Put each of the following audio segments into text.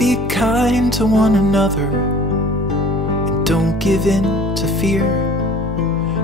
Be kind to one another and don't give in to fear.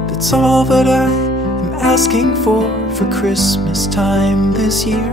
That's all that I am asking for for Christmas time this year.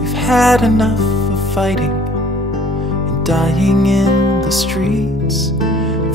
We've had enough of fighting and dying in the streets.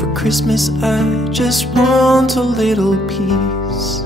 For Christmas, I just want a little peace.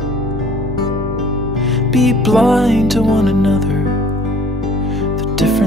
Be blind to one another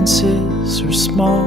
differences are small.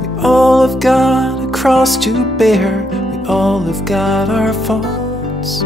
We all have got a cross to bear, we all have got our faults.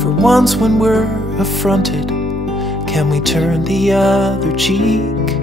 For once, when we're affronted, can we turn the other cheek?